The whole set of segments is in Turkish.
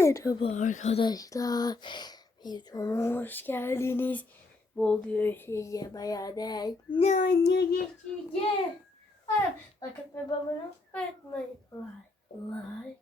Merhaba arkadaşlar. Videoma hoş geldiniz. Bugün size beraber ne oynayacağız? Like atmayı abone unutmayın. Like, like,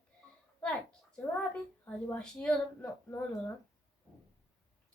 like. Canım abi. Hadi başlayalım. Ne, ne oluyor lan?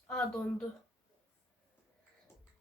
Aa dondu.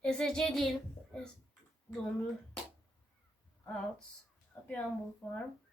SC değil. Es dondu. Alt. Happy Humble Farm. Twin.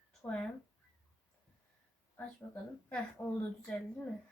Aç bakalım. Heh oldu düzeldi değil mi?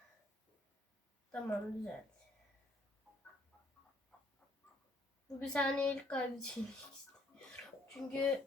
Tamam düzeldi. Bu bir saniyelik kaybedeceğim. Çünkü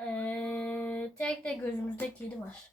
ee, tek de gözümüzde kedi var.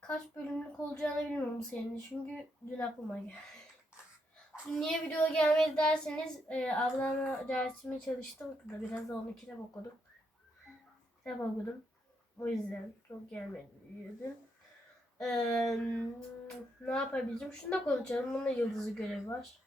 Kaç bölümlük olacağını bilmiyorum senin. Çünkü dün aklıma geldi. Niye video gelmedi derseniz e, ablamla dersimi çalıştım. Biraz da onu kitap okudum. Kitap okudum. O yüzden çok gelmedi. Ee, ne yapabilirim? Şunu da konuşalım. Bunda yıldızı görevi var.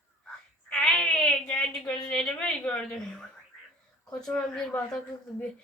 Ay, kendi gözlerimi gördüm. Kocaman bir bataklıklı bir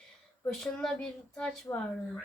başında bir taç vardı.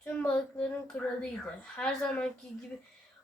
Tüm balıkların kralıydı. Her zamanki gibi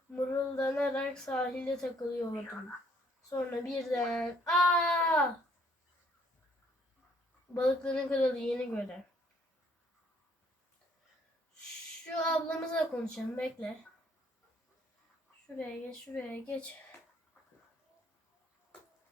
mırıldanarak sahilde takılıyordum. Sonra birden aa Balıkların kralı yeni görev. Şu ablamızla konuşalım. Bekle. Şuraya geç, şuraya geç.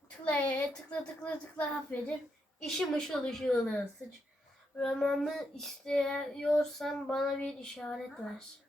Tıkla, tıkla, tıkla, tıkla aferin. İşim ışıl ışığına sıç. Romanı istiyorsan bana bir işaret ver.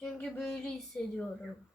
Çünkü böyle hissediyorum.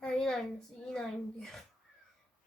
Ha yine aynısı, yine aynı diyor.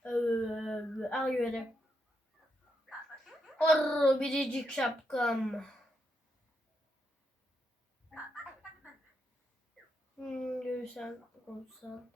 Ee, al görev. Or biricik şapkam. Hmm, görürsen olsan.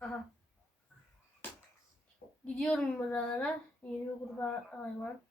Aha. Gidiyorum buralara. Yeni bir gruba hayvan.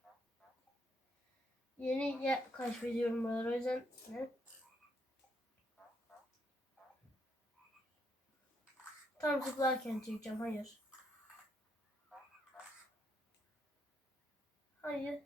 Yeni yer keşfediyorum buralara. O yüzden ne? Tam zıplarken çekeceğim. Hayır. Hayır.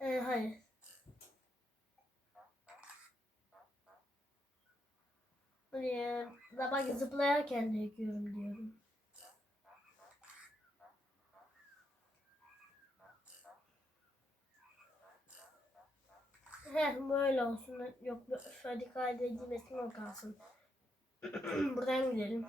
Ee, hayır. Hayır. Da bak zıplayarken çekiyorum diyorum. Heh böyle olsun. Yok hadi kaydedilmesin o kalsın. Buradan gidelim.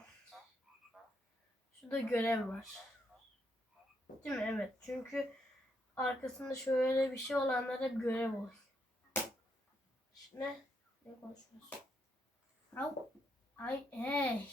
Şurada görev var. Değil mi? Evet. Çünkü arkasında şöyle bir şey olanlara görev oluyor. Ne? Ne konuşuyorsun? Au. Ay hey.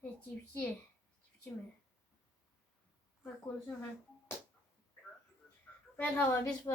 Hey çiftçi. Çiftçi mi? Bak konuşuyorum ben. Merhaba biz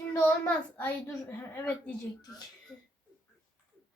Şimdi olmaz. Ay dur. Evet diyecektik.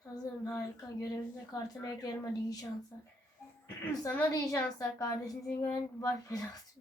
Hazırım harika. Görevimize kartını eklerim. Hadi iyi şanslar. Sana da iyi şanslar kardeşim. Çünkü ben var belası.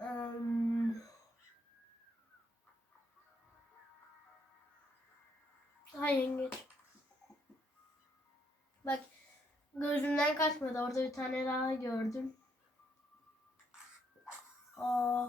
Um, Hayır yengeç. Bak gözümden kaçmadı. Orada bir tane daha gördüm. Aa.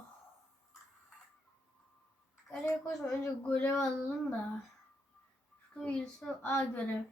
Kaleye koşma. Önce görev alalım da. Şu birisi A görev.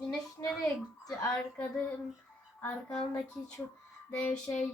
Güneş nereye gitti? Arkadan arkamdaki şu dev şey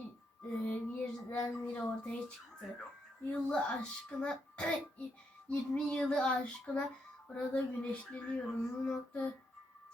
e, birdenbire ortaya çıktı. Yılı aşkına 20 yılı aşkına orada güneşleniyorum. Bu nokta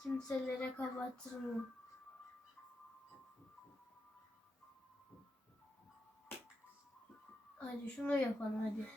kimselere kapattırmıyor. Hadi şunu yapalım hadi.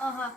Aha.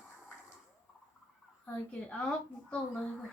Hareket. Ama mutlu oldu.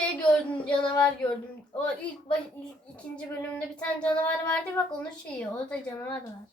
Şey gördüm, canavar gördüm. O ilk, baş, ilk ikinci bölümde bir tane canavar vardı bak onun şeyi. Orada canavar var.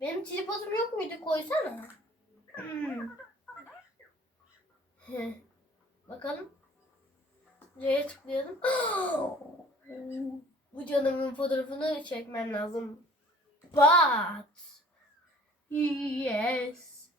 Benim tripodum yok muydu? Koysana. Hmm. Bakalım. C'ye tıklayalım. Bu canımın fotoğrafını çekmem lazım. But yes.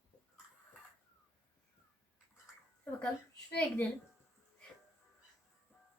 Bakalım. Şuraya gidelim.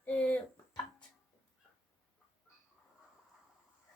Ee, pat.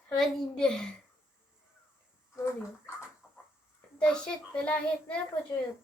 Hemen indi. Ne oluyor? Dehşet, felaket ne yapacağım?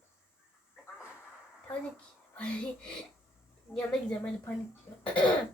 Panik. Panik. Yanına gideceğim hadi panik diyor.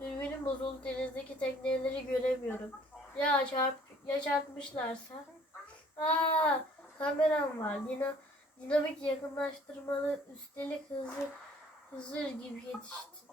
Dürbünüm bozuldu denizdeki tekneleri göremiyorum. Ya çarp ya çarpmışlarsa? Aa, kameram var. Dina, dinamik yakınlaştırmalı üstelik hızlı Hızır gibi yetiştin.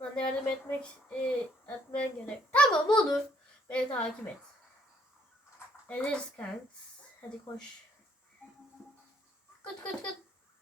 Bana yardım etmek e, etmen gerek. Tamam olur. Beni takip et. Ederiz kanks. Hadi koş. Kut kut kut.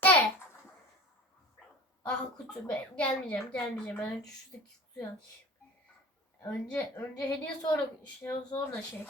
E. Ah kutu ben gelmeyeceğim gelmeyeceğim. Ben önce şuradaki kutuyu alayım. Önce önce hediye sonra şey sonra şey.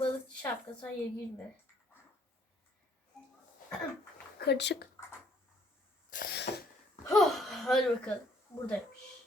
Balıkçı şapkası hayır girme. Karışık. Oh, hadi bakalım. Buradaymış.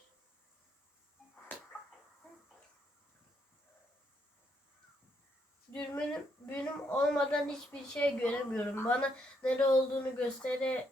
Dürbünüm benim olmadan hiçbir şey göremiyorum. Bana nere olduğunu göstere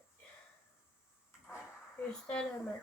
göster hemen.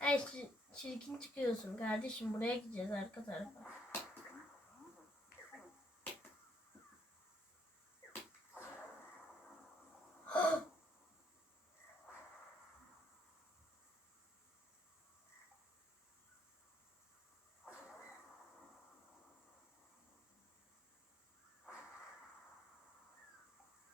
Ay çi- çirkin çıkıyorsun kardeşim. Buraya gideceğiz arka tarafa.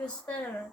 Göster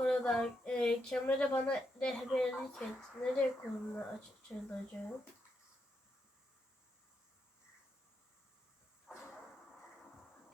Orada e, kamera bana rehberlik et. Nereye kolunu açılacağım?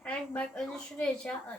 Kanka bak önce şuraya. Ay.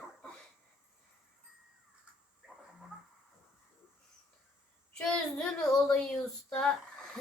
Çözdün olayı usta.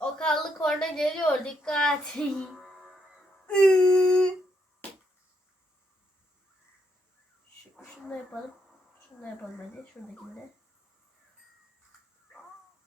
o kallı korna geliyor dikkat. Şu, şunu da yapalım. Şunu da yapalım hadi. Şuradakini de.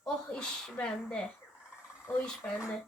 Oh iş bende. O iş bende.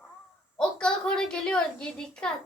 Okkalı korna geliyor. Ge- Dikkat.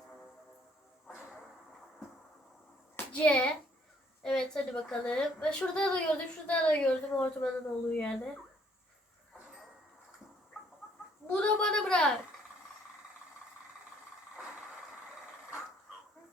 C. Evet hadi bakalım. Ben şurada da gördüm. Şurada da gördüm. Ortamanın olduğu yerde. Bunu bana bırak.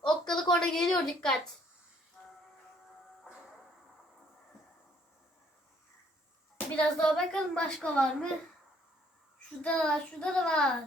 Okkalı korna geliyor. Dikkat. Biraz daha bakalım başka var mı? Şurada da var, şurada da var.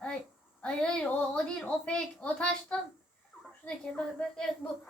Ay, ay, ay o, o değil, o fake, o taştan. Şuradaki, bak, bak, evet bu.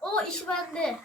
O iş bende.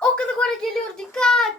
O kadar oraya geliyor, dikkat.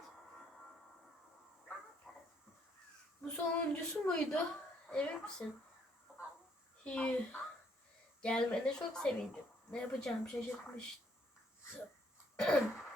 Bu sonuncusu muydu? Emin misin? Hii. Gelmene çok sevindim. Ne yapacağım şaşırtmış.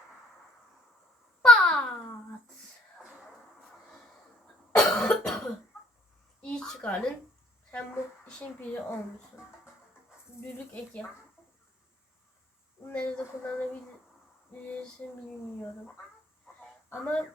Pat. İyi çıkardın. Sen bu işin piri olmuşsun. Düdük ek yap. Nerede kullanabilirsin bilmiyorum. Ama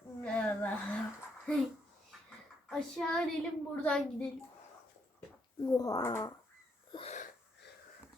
aşağı inelim buradan gidelim. Oha.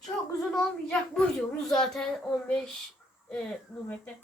Çok uzun olmayacak bu videomuz zaten 15 e, dur bekle.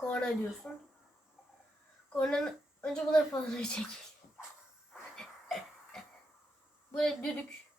Korna diyorsun. Kornanın önce bunları fazla çekil. Böyle düdük.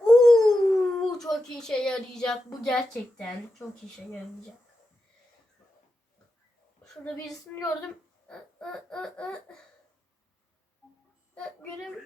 Uuu çok işe yarayacak. Bu gerçekten çok işe yarayacak. Şurada birisini gördüm. Görev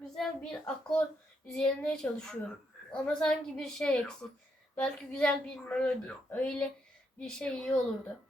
güzel bir akor üzerine çalışıyorum. Ama sanki bir şey eksik. Belki güzel bir melodi. Öyle bir şey iyi olurdu.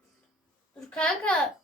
Dur kanka.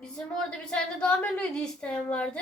Bizim orada bir tane daha melodi isteyen vardı.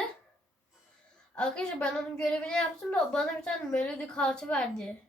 Arkadaşlar ben onun görevini yaptım da bana bir tane melodi kartı verdi.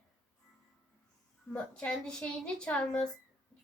Kendi şeyini çalmaz.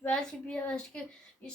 Belki bir başka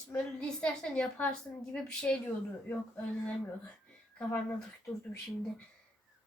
melodi istersen yaparsın gibi bir şey diyordu. Yok öyle demiyordu. Kafamdan tutturdum şimdi.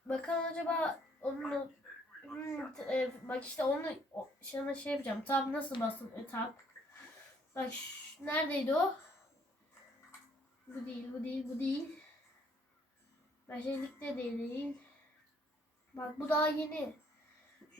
Bakalım acaba onun Hmm, e, bak işte onu sana şey yapacağım. Tab nasıl basın? E, tab. Bak ş- neredeydi o? Bu değil, bu değil, bu değil. Becerikte de değil. Bak bu daha yeni.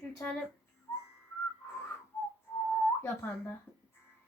Şu tane yapan da.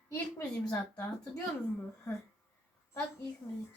İlk müziğimiz hatta. Hatırlıyor musun? Heh. Bak ilk müzik.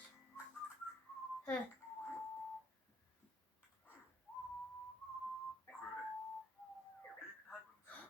Heh.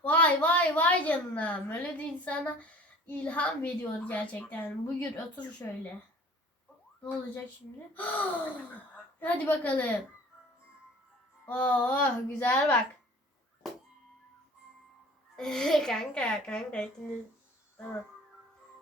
Vay vay vay canına. Melodi insana ilham veriyor gerçekten. Bugün otur şöyle. Ne olacak şimdi? Hadi bakalım. Oo güzel bak. kanka kanka ikiniz.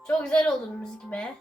Çok güzel olur müzik be.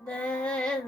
Na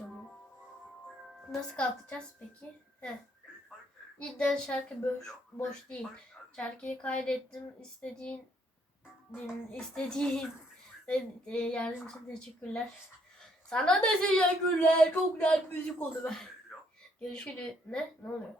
na. Nasıl kalkacağız peki? Heh. Cidden şarkı boş, boş değil. Şarkıyı kaydettim. istediğin din, istediğin e, e, yardım için teşekkürler. Sana da teşekkürler. Çok güzel müzik oldu be. Görüşürüz. Ne? Ne oluyor?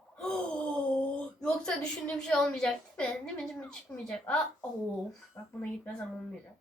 Yoksa düşündüğüm şey olmayacak değil mi? Değil mi? Değil mi? Çıkmayacak. Aa, of. Bak buna gitmesem olmayacak.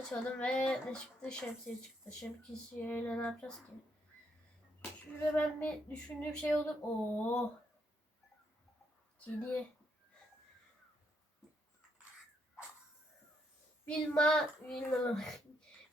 Açalım ve ne çıktı? Şemsiye çıktı. Şemsiyeyle ne yapacağız ki? Şöyle ben bir düşündüğüm şey olur. Oo. Kedi. Bilma, bilma,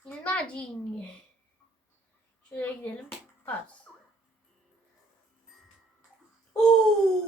bilmacin. Şuraya gidelim. Pas. Oo.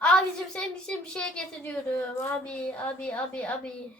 Abicim senin için bir şey getiriyorum. Abi, abi, abi, abi.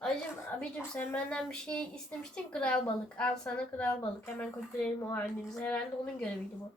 Acım, abicim sen benden bir şey istemiştin kral balık. Al sana kral balık. Hemen götürelim o halimizi. Herhalde onun göreviydi bu.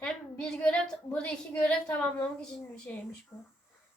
Hem bir görev, burada iki görev tamamlamak için bir şeymiş bu.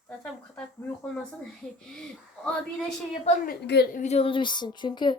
Zaten bu kadar büyük olmasın. Abiyle şey yapalım videomuz bitsin. Çünkü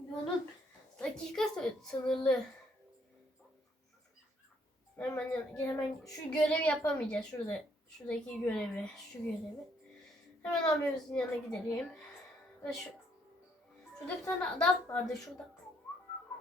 videonun dakika sınırlı. Hemen hemen şu görevi yapamayacağız. Şurada şuradaki görevi, şu görevi. Hemen abimizin yanına gidelim. Şu şurada bir tane adam vardı şurada.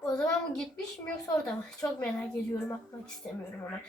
O zaman bu gitmiş mi yoksa orada mı? Çok merak ediyorum. Bakmak istemiyorum ama.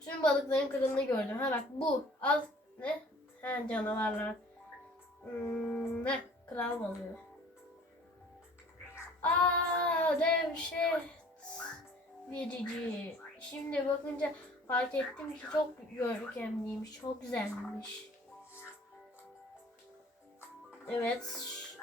Tüm balıkların kırığını gördüm. Ha bak bu. Al ne? Ha canavarlar. Hmm, ne? Kral balığı. Aa devşet verici. Şimdi bakınca fark ettim ki çok görkemliymiş. Çok güzelmiş. Evet.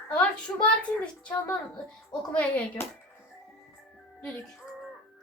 Bak şu Martin'i çalman okumaya gerek yok. Düdük.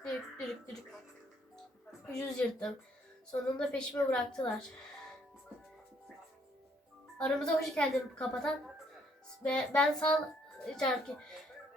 Düdük düdük düdük. Ucuz yırttım. Sonunda peşime bıraktılar. Aramıza hoş geldin kapatan. Ve ben sal şarkı.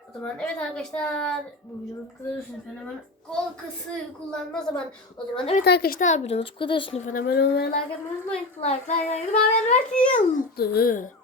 O zaman evet arkadaşlar bu videomuz bu kadar olsun fenomen kol kası kullanma zaman o zaman evet arkadaşlar bu kadar olsun fenomen olmayı like etmeyi unutmayın like like like like like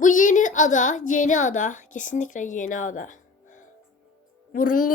bu yeni ada yeni ada. Kesinlikle yeni ada. Vurulur